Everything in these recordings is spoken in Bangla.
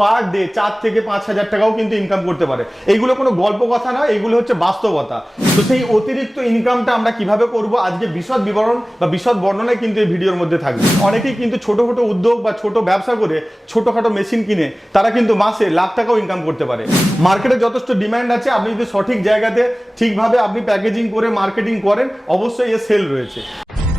পার ডে চার থেকে পাঁচ হাজার টাকাও কিন্তু ইনকাম করতে পারে। এইগুলো কোনো গল্প কথা নয়, এগুলো হচ্ছে বাস্তবতা। তো সেই অতিরিক্ত ইনকামটা আমরা কীভাবে করব? আজকে বিশদ বিবরণ বা বিশদ বর্ণনায় কিন্তু এই ভিডিওর মধ্যে থাকবে। অনেকেই কিন্তু ছোট ছোট উদ্যোগ বা ছোট ব্যবসা করে ছোটখাটো মেশিন কিনে তারা কিন্তু মাসে লাখ টাকাও ইনকাম করতে পারে। মার্কেটে যথেষ্ট ডিমান্ড আছে, আপনি যদি সঠিক জায়গাতে ঠিকভাবে আপনি প্যাকেজিং করে মার্কেটিং করেন, অবশ্যই এর সেল রয়েছে।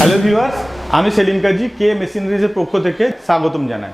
হ্যালো ভিউয়ার্স আমি সেলিম কাজী কে মেশিনারিজের পক্ষ থেকে স্বাগতম জানাই।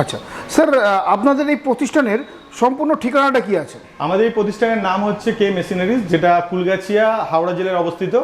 আচ্ছা স্যার আপনাদের এই প্রতিষ্ঠানের সম্পূর্ণ ঠিকানাটা কি আছে? আমাদের এই প্রতিষ্ঠানের নাম হচ্ছে কে মেশিনারিজ যেটা ফুলগাছিয়া হাওড়া জেলায় অবস্থিত।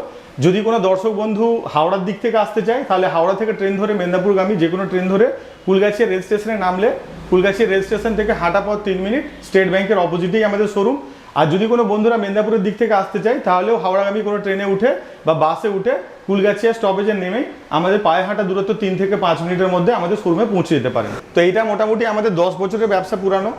যদি কোনো দর্শক বন্ধু হাওড়ার দিক থেকে আসতে চায় তাহলে হাওড়া থেকে ট্রেন ধরে মেদিনীপুরগামী যে কোনো ট্রেন ধরে ফুলগাছিয়া রেল স্টেশনে নামলে ফুলগাছিয়া রেল স্টেশন থেকে হাঁটা পথ তিন মিনিট স্টেট ব্যাংকের অপোজিটেই আমাদের শোরুম। আর যদি কোনো বন্ধুরা মেদিনীপুরের দিক থেকে আসতে চায় তাহলেও হাওড়াগামী কোনো ট্রেনে উঠে বা বাসে উঠে ফুলগাছিয়া স্টপেজে নেমে আমাদের পায়ে হাঁটা দূরত্ব তিন থেকে পাঁচ মিনিটের মধ্যে আমাদের শোরুমে পৌঁছে যেতে পারেন। তো এইটা মোটামুটি আমাদের দশ বছরের ব্যবসা পুরানো।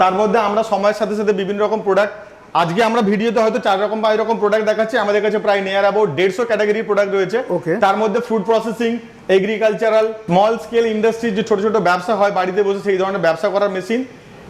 তার মধ্যে আমরা সময়ের সাথে সাথে বিভিন্ন রকম প্রোডাক্ট আজকে আমরা ভিডিওতে হয়তো চার রকম বা এরকম প্রোডাক্ট দেখাচ্ছি। আমাদের কাছে প্রায় নিয়ার অ্যাবাউট দেড়শো ক্যাটাগরির প্রোডাক্ট রয়েছে. তার মধ্যে food processing agricultural small scale industry যে ছোট ছোট ব্যবসা হয় বাড়িতে বসে সেই ধরনের ব্যবসা করার মেশিন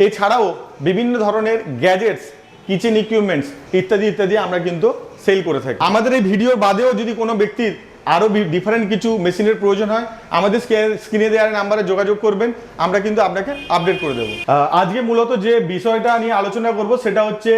এছাড়াও বিভিন্ন ধরনের গ্যাজেটস কিচেন ইকুইপমেন্টস ইত্যাদি ইত্যাদি আমরা কিন্তু সেল করে থাকি। আমাদের এই ভিডিওর বাদেও যদি কোনো ব্যক্তির আরও ডিফারেন্ট কিছু মেশিনের প্রয়োজন হয়, আমাদের স্ক্রিনে দেওয়ার নাম্বারে যোগাযোগ করবেন, আমরা কিন্তু আপনাকে আপডেট করে দেবো। আজকে মূলত যে বিষয়টা নিয়ে আলোচনা করব, সেটা হচ্ছে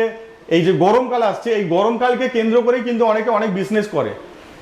এই যে গরমকাল আসছে, এই গরমকালকে কেন্দ্র করেই কিন্তু অনেকে অনেক বিজনেস করে।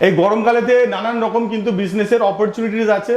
এই গরমকালেতে নানান রকম কিন্তু বিজনেসের অপরচুনিটিস আছে।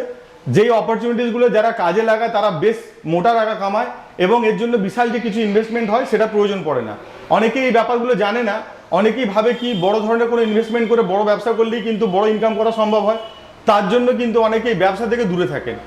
যেই অপরচুনিটিসগুলো যারা কাজে লাগায়, তারা বেশ মোটা টাকা কামায় এবং এর জন্য বিশাল যে কিছু ইনভেস্টমেন্ট হয়, সেটা প্রয়োজন পড়ে না। অনেকেই এই ব্যাপারগুলো জানে না অনেকেই ভাবে কি বড় ধরনের কোনো ইনভেস্টমেন্ট করে বড় ব্যবসা করলেই কিন্তু বড় ইনকাম করা সম্ভব হয়। তার জন্য কিন্তু অনেকেই ব্যবসা থেকে দূরে থাকেন।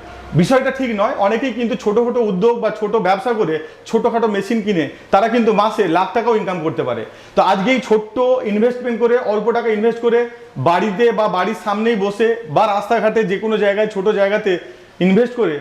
বিষয়টা ঠিক নয়, অনেকেই কিন্তু ছোট ছোট উদ্যোগ বা ছোট ব্যবসা করে ছোটোখাটো মেশিন কিনে তারা কিন্তু মাসে লাখ টাকাও ইনকাম করতে পারে। তো আজকে এই ছোট্ট ইনভেস্টমেন্ট করে, অল্প টাকা ইনভেস্ট করে বাড়িতে বা বাড়ির সামনেই বসে বা রাস্তাঘাটে যে কোনো জায়গায়, ছোট জায়গাতে ইনভেস্ট করে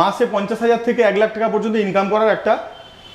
মাসে পঞ্চাশ হাজার থেকে এক লাখ টাকা পর্যন্ত ইনকাম করার একটা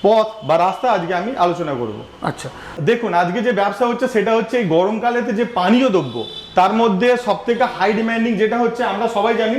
পথ বা রাস্তা আজকে আমি আলোচনা করব। আচ্ছা। দেখুন আজকে যে ব্যবসা হচ্ছে সেটা হচ্ছে এই গরমকালেতে যে পানীয় দ্রব্য তার মধ্যে সব থেকে হাই ডিমান্ডিং যেটা হচ্ছে আমরা সবাই জানি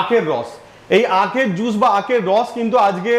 আখের রস। এই আখের জুস বা আখের রস কিন্তু আজকে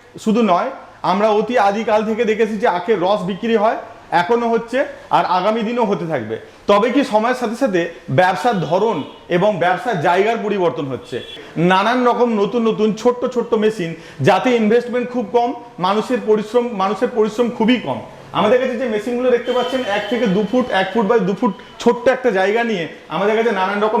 শুধু নয় আমরা অতি আদিকাল থেকে দেখেছি যে আখের রস বিক্রি হয়। এখনও হচ্ছে আর আগামী দিনও হতে থাকবে। তবে কি সময়ের সাথে সাথে ব্যবসার ধরন এবং ব্যবসার জায়গার পরিবর্তন হচ্ছে। নানান রকম নতুন নতুন ছোট্ট ছোট্ট মেশিন যাতে ইনভেস্টমেন্ট খুব কম, মানুষের পরিশ্রম মানুষের পরিশ্রম খুবই কম। আমাদের কাছে যে মেশিনগুলো দেখতে পাচ্ছেন, এক থেকে দু ফুট, এক ফুট বাই দু ফুট ছোট্ট একটা জায়গা নিয়ে আমাদের কাছে নানান রকম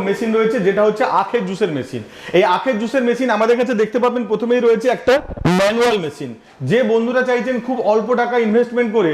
মেশিন রয়েছে, যেটা হচ্ছে আখের জুসের মেশিন। এই আখের জুসের মেশিন আমাদের কাছে দেখতে পাবেন, প্রথমেই রয়েছে একটা ম্যানুয়াল মেশিন। যে বন্ধুরা চাইছেন খুব অল্প টাকা ইনভেস্টমেন্ট করে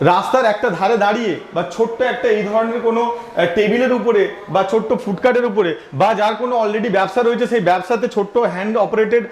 রাস্তার একটা ধারে দাঁড়িয়ে বা ছোট্ট একটা এই ধরনের কোনো টেবিলের উপরে বা ছোট্ট ফুডকার্টের উপরে বা যার কোনো অলরেডি ব্যবসা রয়েছে, সেই ব্যবসাতে ছোট্ট hand operated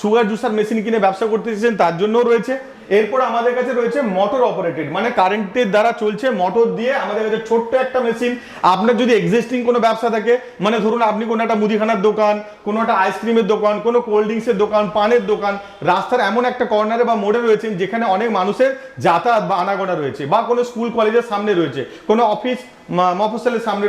sugar juicer machine কিনে ব্যবসা করতে চাইছেন তার জন্যও রয়েছে। এরপর আমাদের কাছে রয়েছে মোটর অপারেটেড মানে কারেন্টের দ্বারা চলছে মোটর দিয়ে আমাদের কাছে ছোট্ট একটা মেশিন আপনার যদি এক্সিস্টিং কোনো ব্যবসা থাকে মানে ধরুন আপনি কোনো একটা মুদিখানার দোকান, কোনো একটা আইসক্রিমের দোকান, কোনো কোল্ড ড্রিঙ্কসের দোকান, পানের দোকান, রাস্তার এমন একটা কর্নারে বা মোড়ে রয়েছেন যেখানে অনেক মানুষের যাতায়াত বা আনাগোনা রয়েছে, বা কোনো স্কুল কলেজের সামনে রয়েছে, কোনো অফিস ম- মফস্বলের সামনে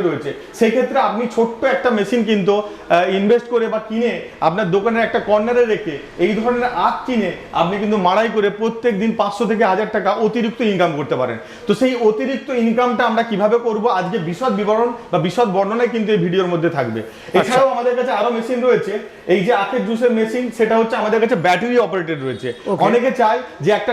রয়েছে। সেই ক্ষেত্রে আপনি ছোট্ট একটা মেশিন কিন্তু ইনভেস্ট করে বা কিনে আপনার দোকানের একটা কর্নারে রেখে এই ধরনের আখ কিনে আপনি কিন্তু মাড়াই করে প্রত্যেক দিন পাঁচশো থেকে হাজার টাকা অতিরিক্ত ইনকাম করতে পারেন। তো সেই অতিরিক্ত ইনকামটা আমরা কীভাবে করব? আজকে বিশদ বিবরণ বা বিশদ বর্ণনায় কিন্তু এই ভিডিওর মধ্যে থাকবে। এছাড়াও আমাদের কাছে আরও মেশিন রয়েছে। এই যে আখের জুসের মেশিন সেটা হচ্ছে আমাদের কাছে ব্যাটারি অপারেটেড রয়েছে। অনেকে চায় যে একটা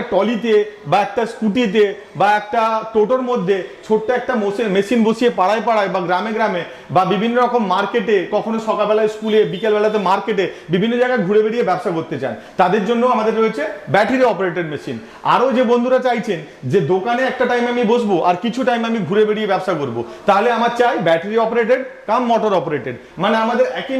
টলিতে বা একটা স্কুটিতে বা একটা টোটোর মধ্যে ছোট্ট একটা মেশিন বসিয়ে পাড়ায় পাড়ায় বা গ্রামে গ্রামে বা বিভিন্ন রকম মার্কেটে, কখনো সকালবেলায় স্কুলে, বিকেলবেলাতে মার্কেটে বিভিন্ন জায়গায় ঘুরে বেরিয়ে ব্যবসা করতে চান। তাদের জন্য আমাদের রয়েছে ব্যাটারি অপারেটেড মেশিন। আরও যে বন্ধুরা চাইছেন যে দোকানে একটা টাইম আমি বসবো আর কিছু টাইম আমি ঘুরে বেরিয়ে ব্যবসা করব, তাহলে আমার চাই battery operated cum motor operated. মানে আমাদের একই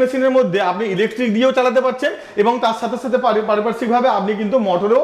মেশিনের মধ্যে আপনি ইলেকট্রিক দিয়েও চালাতে পারছেন এবং তার সাথে সাথে পারিপার্শ্বিকভাবে আপনি কিন্তু মোটরও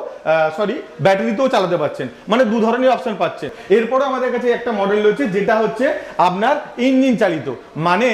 সরি ব্যাটারিতেও চালাতে পারছেন। মানে দু ধরনের অপশন পাচ্ছেন। এরপরে আমাদের কাছে একটা মডেল রয়েছে, যেটা হচ্ছে আপনার ইঞ্জিন চালিত। মানে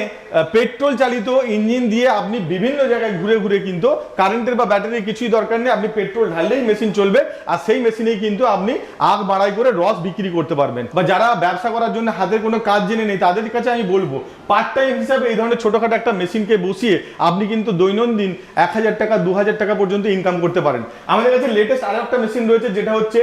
পেট্রোল চালিত ইঞ্জিন দিয়ে আপনি বিভিন্ন জায়গায় ঘুরে ঘুরে কিন্তু কারেন্টের বা ব্যাটারির কিছুই দরকার নেই, আপনি পেট্রোল ঢাললেই মেশিন চলবে আর সেই মেশিনেই কিন্তু আপনি আগ বাড়াই করে রস বিক্রি করতে পারবেন। বা যারা ব্যবসা করার জন্য হাতের কোনো কাজ জেনে নেই, তাদের কাছে আমি বলব পার্ট টাইম হিসাবে এই ধরনের ছোটখাটো একটা মেশিনকে বসিয়ে আপনি কিন্তু দৈনন্দিন এক হাজার টাকা, দু হাজার টাকা পর্যন্ত ইনকাম করতে পারেন। আমাদের কাছে লেটেস্ট আরও একটা মেশিন রয়েছে, যেটা হচ্ছে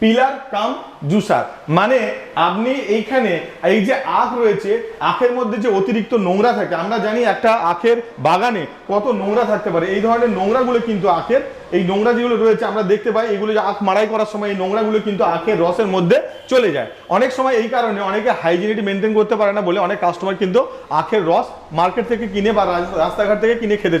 পিলার কাম জুসার। মানে আপনি এইখানে, এই যে আখ রয়েছে, আখের মধ্যে যে অতিরিক্ত নোংরা থাকে, আমরা জানি একটা আখের বাগানে কত নোংরা থাকতে পারে। এই ধরনের নোংরাগুলো কিন্তু আখের, এই নোংরা যেগুলো রয়েছে, আমরা দেখতে পাই, এগুলো যে আখ মাড়াই করার সময় এই নোংরাগুলো কিন্তু আখের রসের মধ্যে চলে যায়। অনেক সময় এই কারণে অনেকে হাইজিনিটি মেনটেন করতে পারে না বলে অনেক কাস্টমার কিন্তু আখের রস মার্কেট থেকে কিনে বা রাস- রাস্তাঘাট থেকে কিনে খেতে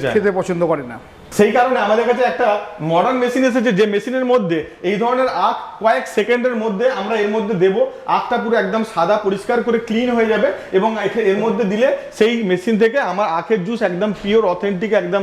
চায় খেতে পছন্দ করে না। সেই কারণে আমাদের কাছে একটা মডার্ন মেশিন এসেছে, যে মেশিনের মধ্যে এই ধরনের আখ কয়েক সেকেন্ডের মধ্যে আমরা এর মধ্যে দেব। আখটা পুরো একদম সাদা, পরিষ্কার করে ক্লিন হয়ে যাবে এবং এর মধ্যে দিলে সেই মেশিন থেকে আমার আখের জুস একদম পিওর অথেন্টিক একদম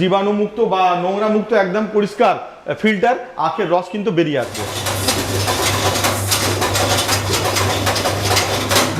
জীবাণুমুক্ত বা নোংরা মুক্ত একদম পরিষ্কার ফিল্টার আখের রস কিন্তু বেরিয়ে আসবে।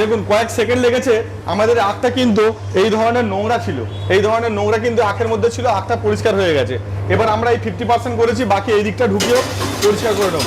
দেখুন, কয়েক সেকেন্ড লেগেছে, আমাদের আখটা কিন্তু এই ধরনের নোংরা ছিল। এই ধরনের নোংরা কিন্তু আখের মধ্যে ছিল, আখটা পরিষ্কার হয়ে গেছে। এবার আমরা এই ফিফটি পার্সেন্ট করেছি, বাকি এই দিকটা ঢুকিয়েও পরিষ্কার করে নেব।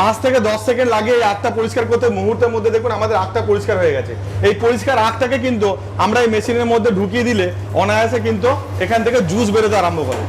পাঁচ থেকে দশ সেকেন্ড লাগে এই আখটা পরিষ্কার করতে মুহূর্তের মধ্যে দেখুন, আমাদের আখটা পরিষ্কার হয়ে গেছে। এই পরিষ্কার আখটাকে কিন্তু আমরা এই মেশিনের মধ্যে ঢুকিয়ে দিলে অনায়াসে কিন্তু এখান থেকে জুস বেরোতে আরম্ভ করে।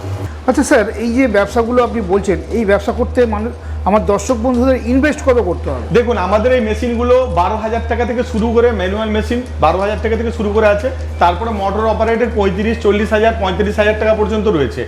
আচ্ছা স্যার, এই যে ব্যবসাগুলো আপনি বলছেন, এই ব্যবসা করতে মানুষ, আমার দর্শক বন্ধুদের ইনভেস্ট কত করতে হবে? দেখুন, আমাদের এই মেশিনগুলো বারো হাজার টাকা থেকে শুরু করে ম্যানুয়াল মেশিন বারো হাজার টাকা থেকে শুরু করে আছে। তারপরে মোটর অপারেটেড পঁয়ত্রিশ, চল্লিশ হাজার, পঁয়ত্রিশ হাজার টাকা পর্যন্ত রয়েছে।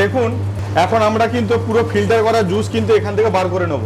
দেখুন, এখন আমরা কিন্তু পুরো ফিল্টার করা জুস কিন্তু এখান থেকে বার করে নেব।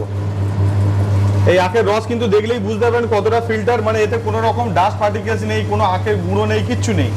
এই আখের রস কিন্তু দেখলেই বুঝতে পারবেন কতটা ফিল্টার মানে এতে কোনো রকম ডাস্ট পার্টিকেলস নেই, কোনো আখের গুঁড়ো নেই, কিচ্ছু নেই।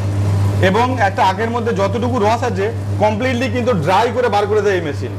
এবং একটা আখের মধ্যে যতটুকু রস আছে কমপ্লিটলি কিন্তু ড্রাই করে বার করে দেয় এই মেশিন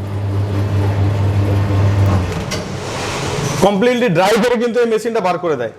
কমপ্লিটলি ড্রাই করে কিন্তু এই মেশিনটা বার করে দেয়।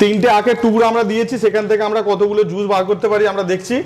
তিনটে আখের টুকরো আমরা দিয়েছি, সেখান থেকে আমরা কতগুলো জুস বার করতে পারি আমরা দেখছি।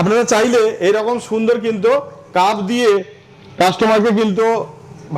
আপনারা চাইলে এরকম সুন্দর কিন্তু কাপ দিয়ে কাস্টমারকে কিন্তু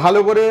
ভালো করে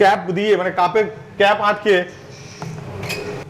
ক্যাপ দিয়ে মানে কাপের ক্যাপ আটকে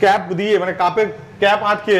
ক্যাপ দিয়ে মানে কাপের ক্যাপ আটকে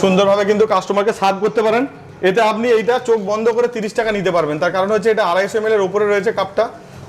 সুন্দরভাবে কিন্তু কাস্টমারকে সার্ভ করতে পারেন। এতে আপনি এইটা চোখ বন্ধ করে তিরিশ টাকা নিতে পারবেন। তার কারণ হচ্ছে এটা আড়াইশো এম এর উপরে রয়েছে কাপটা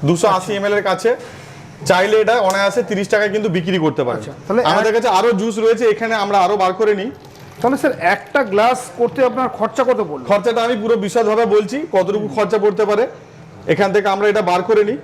দুশো আশি এম এর কাছে। চাইলে এটা অনায়াসে তিরিশ টাকায় কিন্তু বিক্রি করতে পারেন। আচ্ছা, তাহলে আমাদের কাছে আরও জুস রয়েছে এখানে আমরা আরও বার করে নিই। তাহলে স্যার একটা গ্লাস করতে আপনার খরচা কত পড়ল? খরচাটা আমি পুরো বিশদভাবে বলছি কতটুকু খরচা পড়তে পারে। এখান থেকে আমরা এটা বার করে নিই।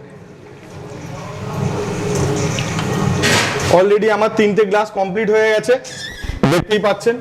অলরেডি আমার তিনটে গ্লাস কমপ্লিট হয়ে গেছে। দেখতেই পাচ্ছেন।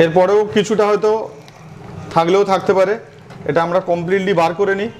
এরপরেও কিছুটা হয়তো থাকলেও থাকতে পারে। এটা আমরা কমপ্লিটলি বার করে নিই।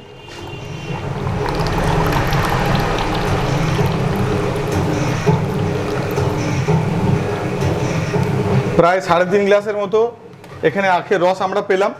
প্রায় সাড়ে তিন গ্লাসের মতো এখানে আখের রস আমরা পেলাম।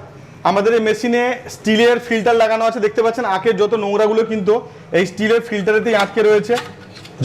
আমাদের এই মেশিনে স্টিলের ফিল্টার লাগানো আছে, দেখতে পাচ্ছেন আখের যত নোংরাগুলো কিন্তু এই স্টিলের ফিল্টারেতেই আটকে রয়েছে।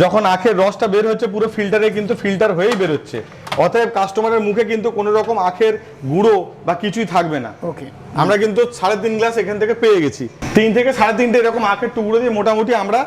যখন আখের রসটা বের হচ্ছে, পুরো ফিল্টারে কিন্তু ফিল্টার হয়েই বেরোচ্ছে। অতএব কাস্টমারের মুখে কিন্তু কোনো রকম আখের গুঁড়ো বা কিছুই থাকবে না। ওকে আমরা কিন্তু সাড়ে তিন গ্লাস এখান থেকে পেয়ে গেছি। তিন থেকে সাড়ে তিনটে এরকম আখের টুকরো দিয়ে মোটামুটি আমরা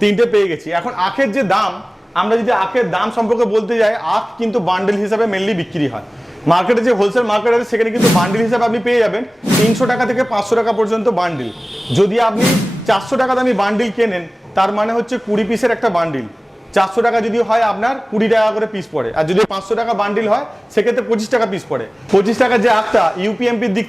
তিনটে পেয়ে গেছি। এখন আখের যে দাম আমরা যদি আখের দাম সম্পর্কে বলতে যাই আখ কিন্তু বান্ডেল হিসাবে মেনলি বিক্রি হয়। মার্কেটে যে হোলসেল মার্কেট আছে সেখানে কিন্তু বান্ডিল হিসাবে আপনি পেয়ে যাবেন তিনশো টাকা থেকে পাঁচশো টাকা পর্যন্ত বান্ডিল যদি আপনি চারশো টাকা দামি বান্ডিল কেনেন তার মানে হচ্ছে কুড়ি পিসের একটা বান্ডিল চারশো টাকা যদি হয় আপনার কুড়ি টাকা করে পিস পড়ে। আর যদি পাঁচশো টাকা বান্ডিল হয় সেক্ষেত্রে পঁচিশ টাকা পিস পড়ে। পঁচিশ টাকা যে আখটা ইউপিএমপির দিক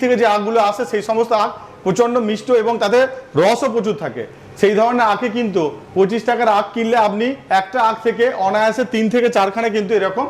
থেকে যে আখগুলো আসে সেই সমস্ত আখ প্রচণ্ড মিষ্ট এবং তাতে রসও প্রচুর থাকে। সেই ধরনের আখে কিন্তু পঁচিশ টাকার আখ কিনলে আপনি একটা আখ থেকে অনায়াসে তিন থেকে চারখানে কিন্তু এরকম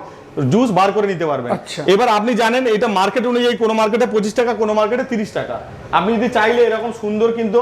জুস বার করে নিতে পারবেন। আচ্ছা। এবার আপনি জানেন এটা মার্কেট অনুযায়ী কোনো মার্কেটে পঁচিশ টাকা কোনো মার্কেটে তিরিশ টাকা। আপনি যদি চাইলে এরকম সুন্দর কিন্তু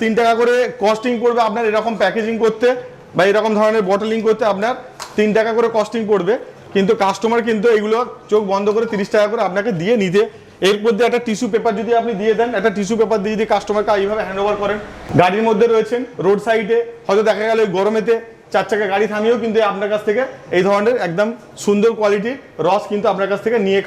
তিন টাকা করে কস্টিং পড়বে আপনার এরকম প্যাকেজিং করতে। বা এরকম ধরনের বটলিং করতে আপনার তিন টাকা করে কস্টিং পড়বে। কিন্তু কাস্টমার কিন্তু এগুলো চোখ বন্ধ করে তিরিশ টাকা করে আপনাকে দিয়ে নিতে এর মধ্যে একটা টিস্যু পেপার যদি আপনি দিয়ে দেন, একটা টিস্যু পেপার দিয়ে যদি কাস্টমারকে এইভাবে হ্যান্ড ওভার করেন, গাড়ির মধ্যে রয়েছেন রোড সাইডে হয়তো দেখা গেল ওই গরমেতে চার চাকা গাড়ি থামিয়েও কিন্তু আপনার কাছ থেকে এই ধরনের একদম সুন্দর কোয়ালিটির রস কিন্তু আপনার কাছ থেকে নিয়ে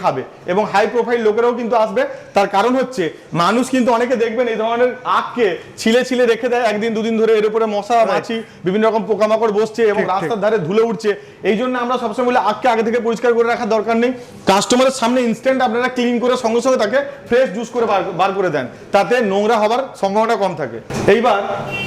খাবে। এবং হাই প্রোফাইল লোকেরাও কিন্তু আসবে। তার কারণ হচ্ছে মানুষ কিন্তু অনেকে দেখবেন এই ধরনের আখকে ছিলে ছিলে রেখে দেয় একদিন দুদিন ধরে এর উপরে মশা মাছি বিভিন্ন রকম পোকামাকড় বসছে এবং। রাস্তার ধারে ধুলে উঠছে। এই জন্য আমরা সবসময় বলি আখকে আগে থেকে পরিষ্কার করে রাখার দরকার নেই। কাস্টমারের সামনে ইনস্ট্যান্ট আপনারা ক্লিন করে সঙ্গে সঙ্গে তাকে ফ্রেশ জুস করে বার বার করে দেন। তাতে নোংরা হবার সম্ভাবনা কম থাকে। এইবার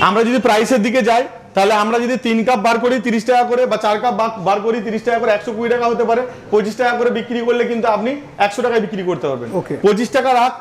আমরা যদি প্রাইসের দিকে যাই তাহলে আমরা যদি তিন কাপ বার করি তিরিশ টাকা করে বা চার কাপ বার করি তিরিশ টাকা করে একশো কুড়ি টাকা হতে পারে পঁচিশ টাকা করে বিক্রি করলে কিন্তু আপনি একশো টাকায় বিক্রি করতে পারবেন। পঁচিশ টাকা রাখ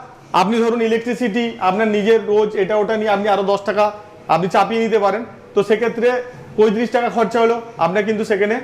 আপনি ধরুন ইলেকট্রিসিটি আপনার নিজের রোজ এটা ওটা নিয়ে আপনি আরও দশ টাকা আপনি চাপিয়ে নিতে পারেন। তো সেক্ষেত্রে পঁয়ত্রিশ টাকা খরচা হলো আপনার কিন্তু সেখানে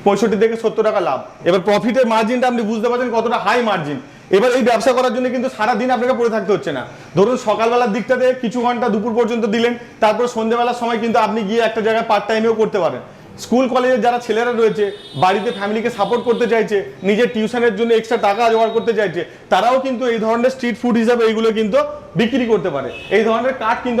পঁয়ষট্টি থেকে সত্তর টাকা লাভ। এবার প্রফিটের মার্জিনটা আপনি বুঝতে পারছেন কতটা হাই মার্জিন এবার এই ব্যবসা করার জন্য কিন্তু সারাদিন আপনাকে পড়ে থাকতে হচ্ছে না। ধরুন সকালবেলার দিকটাতে কিছু ঘণ্টা দুপুর পর্যন্ত দিলেন, তারপর সন্ধ্যেবেলার সময় কিন্তু আপনি গিয়ে একটা জায়গায় পার্ট টাইমেও করতে পারেন। স্কুল কলেজের যারা ছেলেরা রয়েছে, বাড়িতে ফ্যামিলিকে সাপোর্ট করতে চাইছে, নিজের টিউশনের জন্য এক্সট্রা টাকা জোগাড় করতে চাইছে, তারাও কিন্তু এই ধরনের স্ট্রিট ফুড হিসাবে এইগুলো কিন্তু বিক্রি করতে পারে। এই ধরনের কাঠ কিন্তু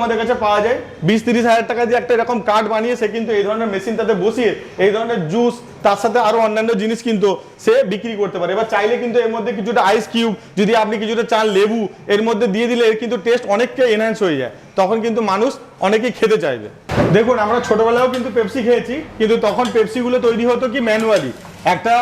আমাদের কাছে পাওয়া যায়। বিশ তিরিশ হাজার টাকা দিয়ে একটা এরকম কাঠ বানিয়ে সে কিন্তু এই ধরনের মেশিন তাতে বসিয়ে, এই ধরনের জুস তার সাথে আরও অন্যান্য জিনিস কিন্তু সে বিক্রি করতে পারে। এবার চাইলে কিন্তু এর মধ্যে কিছুটা আইস কিউব যদি আপনি কিছুটা চান লেবু, এর মধ্যে দিয়ে দিলে এর কিন্তু টেস্ট অনেকটাই এনহ্যান্স হয়ে যায়। তখন কিন্তু মানুষ অনেকেই খেতে চাইবে। দেখুন, আমরা ছোটবেলায়ও কিন্তু পেপসি খেয়েছি, কিন্তু তখন পেপসিগুলো তৈরি হতো কি ম্যানুয়ালি একটা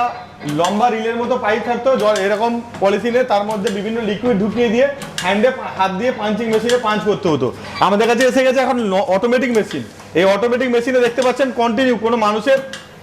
লম্বা রিলের মতো পাইপ থাকতো, জল এরকম পলিথিনে তার মধ্যে বিভিন্ন লিকুইড ঢুকিয়ে দিয়ে হ্যান্ডে হাত দিয়ে পাঞ্চিং মেশিনে পাঞ্চ করতে হতো। আমাদের কাছে এসে গেছে এখন অটোমেটিক মেশিন এই অটোমেটিক মেশিনে দেখতে পাচ্ছেন কন্টিনিউ কোনো মানুষের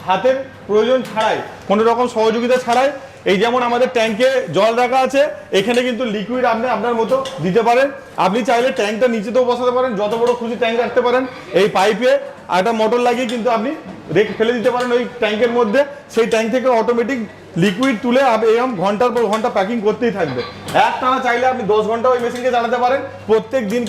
হাতের প্রয়োজন ছাড়াই, কোনো রকম সহযোগিতা ছাড়াই এই যেমন আমাদের ট্যাঙ্কে জল রাখা আছে, এখানে কিন্তু লিকুইড আপনি আপনার মতো দিতে পারেন। আপনি চাইলে ট্যাঙ্কটা নিচেতেও বসাতে পারেন, যত বড় খুশি ট্যাঙ্ক রাখতে পারেন। এই পাইপে একটা মোটর লাগিয়ে কিন্তু আপনি রেখে ফেলে দিতে পারেন ওই ট্যাঙ্কের মধ্যে। সেই ট্যাঙ্ক থেকে অটোমেটিক লিকুইড তুলে এরকম ঘণ্টার পর ঘণ্টা প্যাকিং করতেই থাকবে। এক টানা চাইলে আপনি দশ ঘণ্টা ওই মেশিনকে চালাতে পারেন। প্রত্যেক দিন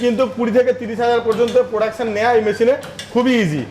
কিন্তু কুড়ি থেকে তিরিশ হাজার পর্যন্ত প্রোডাকশন নেওয়া এই মেশিনে খুবই ইজি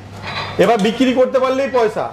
এবার বিক্রি করতে পারলেই পয়সা।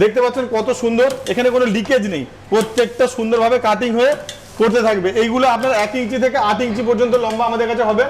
দেখতে পাচ্ছেন কত সুন্দর। এখানে কোনো লিকেজ নেই। প্রত্যেকটা সুন্দরভাবে কাটিং হয়ে করতে থাকবে। এইগুলো আপনার এক ইঞ্চি থেকে আট ইঞ্চি পর্যন্ত লম্বা আমাদের কাছে হবে।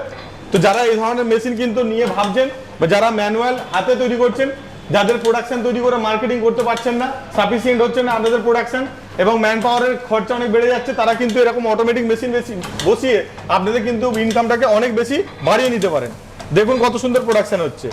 তো যারা এই ধরনের মেশিন কিন্তু নিয়ে ভাবছেন বা যারা ম্যানুয়াল হাতে তৈরি করছেন, যাদের প্রোডাকশন তৈরি করে মার্কেটিং করতে পারছেন না সাফিসিয়েন্ট হচ্ছে না আপনাদের প্রোডাকশন এবং ম্যান পাওয়ারের খরচা অনেক বেড়ে যাচ্ছে, তারা কিন্তু এরকম অটোমেটিক মেশিন বেশি বসিয়ে আপনাদের কিন্তু ইনকামটাকে অনেক বেশি বাড়িয়ে নিতে পারেন। দেখুন কত সুন্দর প্রোডাকশন হচ্ছে।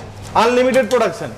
আনলিমিটেড প্রোডাকশন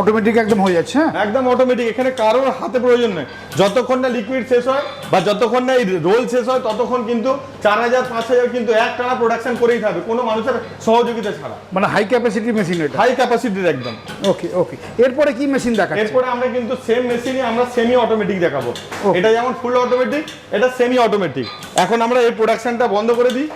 অটোমেটিক একদম হয়ে যাচ্ছে হ্যাঁ? একদম অটোমেটিক এখানে কারোর হাতে প্রয়োজন নেই। যতক্ষণ না লিকুইড শেষ হয় বা যতক্ষণ না এই রোল শেষ হয় ততক্ষণ কিন্তু চার হাজার পাঁচ হাজার কিন্তু এক টানা প্রোডাকশন করেই থাকবে। কোনো মানুষের সহযোগিতা ছাড়া। মানে হাই ক্যাপাসিটি মেশিন এটা? হাই ক্যাপাসিটির একদম। ওকে ওকে এরপরে কি মেশিন দেখাচ্ছে? এরপরে আমরা কিন্তু সেম মেশিনই আমরা সেমি অটোমেটিক দেখাবো এটা যেমন ফুল অটোমেটিক এটা সেমি অটোমেটিক এখন আমরা এই প্রোডাকশনটা বন্ধ করে দিই।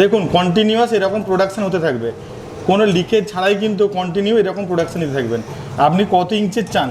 দেখুন কন্টিনিউয়াস এরকম প্রোডাকশান হতে থাকবে। কোনো লিকেজ ছাড়াই কিন্তু কন্টিনিউ এরকম প্রোডাকশন নিতে থাকবেন। আপনি কত ইঞ্চির চান?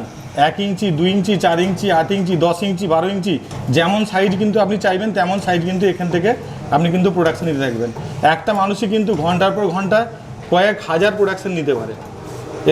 এক ইঞ্চি, দুই ইঞ্চি, চার ইঞ্চি, আট ইঞ্চি, দশ ইঞ্চি, বারো ইঞ্চি, যেমন সাইজ কিন্তু আপনি চাইবেন, তেমন সাইজ কিন্তু এখান থেকে আপনি কিন্তু প্রোডাকশন নিতে থাকবেন। একটা মানুষই কিন্তু ঘণ্টার পর ঘণ্টা কয়েক হাজার প্রোডাকশান নিতে পারে।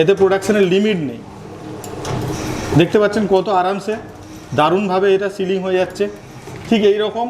এতে প্রোডাকশানের লিমিট নেই। দেখতে পাচ্ছেন কত আরামসে, দারুণভাবে এটা সিলিং হয়ে যাচ্ছে। ঠিক এই রকম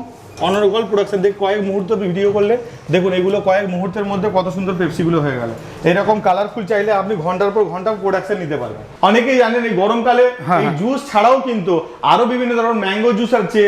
অনর্গল প্রোডাকশান দেখ কয়েক মুহূর্ত ভিডিও করলে দেখুন এগুলো কয়েক মুহূর্তের মধ্যে কত সুন্দর পেপসিগুলো হয়ে গেল। এরকম কালারফুল চাইলে আপনি ঘণ্টার পর ঘণ্টা প্রোডাকশন নিতে পারবেন। অনেকেই জানেন এই গরমকালে হ্যাঁ, এই হ্যাঁ। জুস ছাড়াও কিন্তু আরও বিভিন্ন ধরনের ম্যাঙ্গো জুস আছে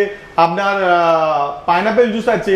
আপনার পাইনাপেল জুস আছে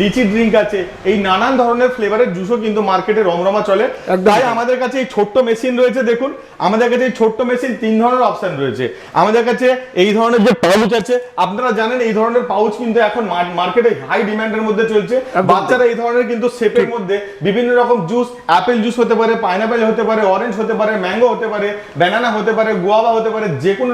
লিচি ড্রিঙ্ক আছে এই নানান ধরনের ফ্লেভারের জুসও কিন্তু মার্কেটে রমরমা চলে। তাই তাই। আমাদের কাছে এই ছোট্ট মেশিন রয়েছে দেখুন আমাদের কাছে এই ছোট্ট মেশিন তিন ধরনের অপশন রয়েছে। আমাদের কাছে এই ধরনের যে পাউচ আছে আপনারা জানেন এই ধরনের পাউচ কিন্তু এখন মার্কেটে হাই ডিমান্ডের মধ্যে চলছে। বাচ্চারা এই ধরনের কিন্তু শেপের মধ্যে বিভিন্ন রকম জুস অ্যাপেল জুস হতে পারে পাইনাপেল হতে পারে অরেঞ্জ হতে পারে ম্যাঙ্গো হতে পারে ব্যানানা হতে পারে গোয়াবা হতে পারে যে কোনো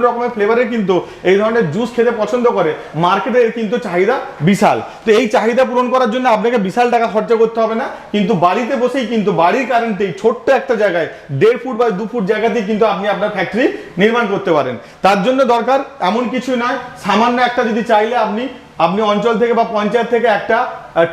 রকমের ফ্লেভারের কিন্তু এই ধরনের জুস খেতে পছন্দ করে। মার্কেটে কিন্তু চাহিদা বিশাল। তো এই চাহিদা পূরণ করার জন্য আপনাকে বিশাল টাকা খরচা করতে হবে না। কিন্তু বাড়িতে বসেই কিন্তু বাড়ির কারেন্টেই ছোট্ট একটা জায়গায় দেড় ফুট বা দু ফুট জায়গাতেই কিন্তু আপনি আপনার ফ্যাক্টরি নির্মাণ করতে পারেন। তার জন্য দরকার এমন কিছু নয়। সামান্য একটা যদি চাইলে আপনি আপনি অঞ্চল থেকে বা পঞ্চায়েত থেকে একটা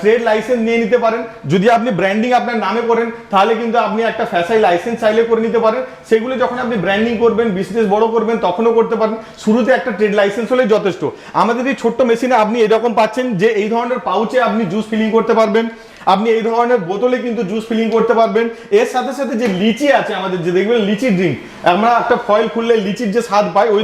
ট্রেড লাইসেন্স নিয়ে নিতে পারেন। যদি আপনি ব্র্যান্ডিং আপনার নামে করেন, তাহলে কিন্তু আপনি একটা ফ্যাসাই লাইসেন্স চাইলে করে নিতে পারেন। সেগুলো যখন আপনি ব্র্যান্ডিং করবেন বিজনেস বড় করবেন, তখনও করতে পারেন। শুরুতে একটা ট্রেড লাইসেন্স হলেই যথেষ্ট। আমাদের এই ছোট্ট মেশিনে আপনি এরকম পাচ্ছেন যে, এই ধরনের পাউচে আপনি জুস ফিলিং করতে পারবেন। আপনি এই ধরনের বোতলে কিন্তু জুস ফিলিং করতে পারবেন। এর সাথে সাথে যে লিচি আছে আমাদের যে দেখবেন লিচি ড্রিঙ্ক আমরা একটা ফয়েল খুললে লিচির যে স্বাদ পাই ওই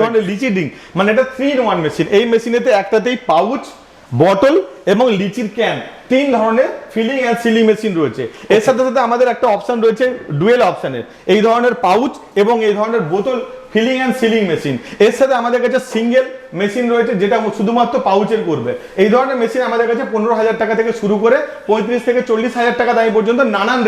ধরনের লিচি ড্রিঙ্ক মানে এটা থ্রি ইন ওয়ান মেশিন এই মেশিনেতে একটাতেই পাউচ বটল এবং লিচির ক্যান তিন ধরনের ফিলিং অ্যান্ড সিলিং মেশিন রয়েছে। এর সাথে সাথে আমাদের একটা অপশন রয়েছে ডুয়েল অপশানের এই ধরনের পাউচ এবং এই ধরনের বোতল ফিলিং অ্যান্ড সিলিং মেশিন এর সাথে আমাদের কাছে সিঙ্গেল মেশিন রয়েছে যেটা শুধুমাত্র পাউচের করবে। এই ধরনের মেশিন আমাদের কাছে পনেরো হাজার টাকা থেকে শুরু করে পঁয়ত্রিশ থেকে চল্লিশ হাজার টাকা দামি পর্যন্ত নানান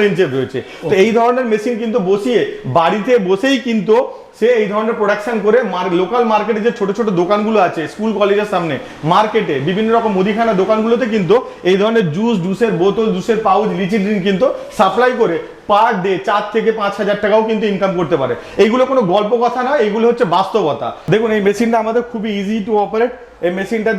রেঞ্জের রয়েছে। তো এই ধরনের মেশিন কিন্তু বসিয়ে, বাড়িতে বসেই কিন্তু সে এই ধরনের প্রোডাকশন করে লোকাল মার্কেটে যে ছোট ছোট দোকানগুলো আছে স্কুল কলেজের সামনে মার্কেটে বিভিন্ন রকম মুদিখানা দোকানগুলোতে কিন্তু এই ধরনের জুস জুসের বোতল জুসের পাউচ লিচি ড্রিঙ্ক কিন্তু সাপ্লাই করে পার ডে চার থেকে পাঁচ হাজার টাকাও কিন্তু ইনকাম করতে পারে। এইগুলো কোনো গল্প কথা নয়, এইগুলো হচ্ছে বাস্তবতা। দেখুন, এই মেশিনটা আমাদের খুবই ইজি টু অপারেট এই মেশিনটার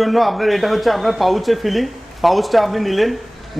জন্য আপনার এটা হচ্ছে আপনার পাউচে ফিলিং পাউচটা আপনি নিলেন,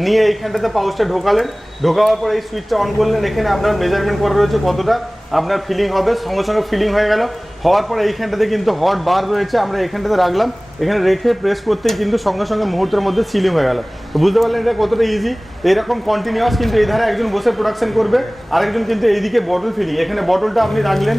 নিয়ে এইখানটাতে পাউচটা ঢোকালেন। ঢোকাবার পর এই সুইচটা অন করলেন। এখানে আপনার মেজারমেন্ট করা রয়েছে কতটা। আপনার ফিলিং হবে, সঙ্গে সঙ্গে ফিলিং হয়ে গেল। হওয়ার পর এইখানটাতে কিন্তু হট বার রয়েছে, আমরা এখানটাতে রাখলাম। এখানে রেখে প্রেস করতেই কিন্তু সঙ্গে সঙ্গে মুহূর্তের মধ্যে সিলিং হয়ে গেল। তো বুঝতে পারলেন এটা কতটা ইজি এরকম কন্টিনিউয়াস কিন্তু এই ধারে একজন বসে প্রোডাকশন করবে, আরেকজন কিন্তু এইদিকে বটল ফিলিং এখানে বটলটা আপনি রাখলেন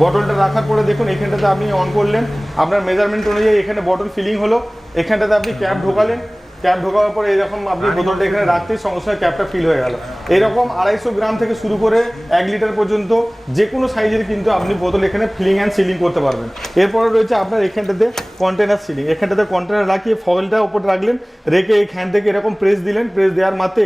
বটলটা রাখার পরে দেখুন, এখানটাতে আপনি অন করলেন। আপনার মেজারমেন্ট অনুযায়ী এখানে বটল ফিলিং হলো। এখানটাতে আপনি ক্যাপ ঢোকালেন। ক্যাপ ঢোকাবার পরে এরকম আপনি বোতলটা এখানে রাখতেই সঙ্গে সঙ্গে ক্যাপটা ফিল হয়ে গেল। এরকম আড়াইশো গ্রাম থেকে শুরু করে এক লিটার পর্যন্ত যে কোনো সাইজের কিন্তু আপনি বোতল এখানে ফিলিং অ্যান্ড সিলিং করতে পারবেন। এরপরে রয়েছে আপনার এখানটাতে কন্টেনার সিলিং এখানটাতে কন্টেনার রাখিয়ে ফয়েলটা ওপর রাখলেন রেখে এখান থেকে এরকম প্রেস দিলেন প্রেস দেওয়ার মাত্রে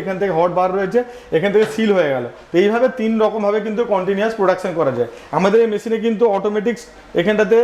এখান থেকে হট বার রয়েছে এখান থেকে সিল হয়ে গেল। তো এইভাবে তিন রকমভাবে কিন্তু কন্টিনিউয়াস প্রোডাকশন করা যায়। আমাদের এই মেশিনে কিন্তু অটোমেটিক্স এখানটাতে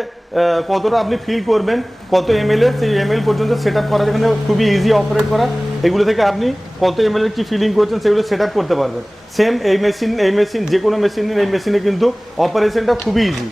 কতটা আপনি ফিল করবেন, কত এম এর সেই এম পর্যন্ত সেট আপ করা এখানে খুবই ইজি অপারেট করা, এগুলো থেকে আপনি কত এম এর কি ফিলিং করছেন সেগুলো সেট আপ করতে পারবেন। সেম এই মেশিন এই মেশিন যে কোনো মেশিন এই মেশিনে কিন্তু অপারেশনটা খুবই ইজি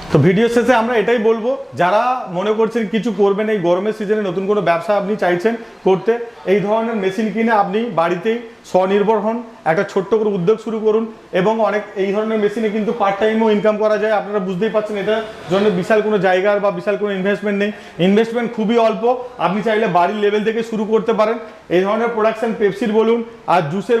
তো ভিডিও শেষে আমরা এটাই বলব, যারা মনে করছেন কিছু করবেন এই গরমের সিজনে নতুন কোনো ব্যবসা আপনি চাইছেন করতে, এই ধরনের মেশিন কিনে আপনি বাড়িতেই স্বনির্ভর হন একটা ছোট্ট করে উদ্যোগ শুরু করুন এবং অনেক, এই ধরনের মেশিনে কিন্তু পার্ট টাইমও ইনকাম করা যায়। আপনারা বুঝতেই পারছেন এটার জন্য বিশাল কোনো জায়গার বা বিশাল কোনো ইনভেস্টমেন্ট নেই। ইনভেস্টমেন্ট খুবই অল্প। আপনি চাইলে বাড়ির লেভেল থেকে শুরু করতে পারেন। এই ধরনের প্রোডাকশন পেপসির বলুন আর জুসের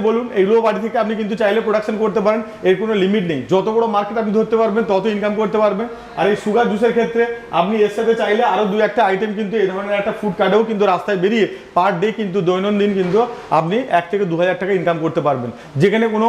বলুন এগুলো বাড়ি থেকে আপনি কিন্তু চাইলে প্রোডাকশন করতে পারেন। এর কোনো লিমিট নেই। যত বড় মার্কেট আপনি ধরতে পারবেন, তত ইনকাম করতে পারবেন। আর এই সুগার জুসের ক্ষেত্রে আপনি এর সাথে চাইলে আরও দু একটা আইটেম কিন্তু এই ধরনের একটা ফুড কার্ডেও কিন্তু রাস্তায় বেরিয়ে পার ডে কিন্তু দৈনন্দিন কিন্তু আপনি এক থেকে দু হাজার টাকা ইনকাম করতে পারবেন। যেখানে কোনো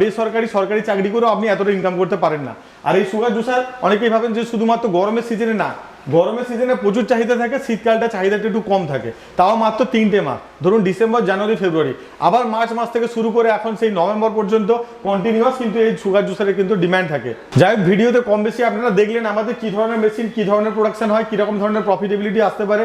বেসরকারি, সরকারি চাকরি করেও আপনি এতটা ইনকাম করতে পারেন না। আর এই সুগার জুসার অনেকেই ভাবেন যে শুধুমাত্র গরমের সিজনে না, গরমের সিজনে প্রচুর চাহিদা থাকে, শীতকালটা চাহিদাটা একটু কম থাকে। তাও মাত্র তিনটে মাস। ধরুন ডিসেম্বর, জানুয়ারি, ফেব্রুয়ারি। আবার মার্চ মাস থেকে শুরু করে এখন সেই নভেম্বর পর্যন্ত কন্টিনিউয়াস কিন্তু এই সুগার জুসারের কিন্তু ডিম্যান্ড থাকে। যাই হোক, ভিডিওতে কম বেশি আপনারা দেখলেন আমাদের কী ধরনের মেশিন কী ধরনের প্রোডাকশন হয়, কীরকম ধরনের প্রফিটেবিলিটি আসতে পারে।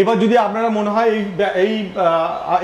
এবার যদি আপনারা মনে হয় এই এই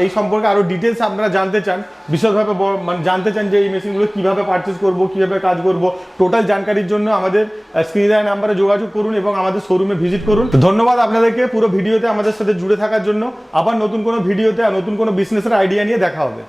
এই সম্পর্কে আরও ডিটেলস আপনারা জানতে চান, বিশদভাবে মানে জানতে চান যে এই মেশিনগুলো কীভাবে পারচেস করব, কীভাবে কাজ করব টোটাল জানকারির জন্য আমাদের স্ক্রিন নাম্বারে যোগাযোগ করুন এবং আমাদের শোরুমে ভিজিট করুন। ধন্যবাদ আপনাদেরকে পুরো ভিডিওতে আমাদের সাথে জুড়ে থাকার জন্য। আবার নতুন কোনো ভিডিওতে নতুন কোনো বিজনেসের আইডিয়া নিয়ে দেখা হবে।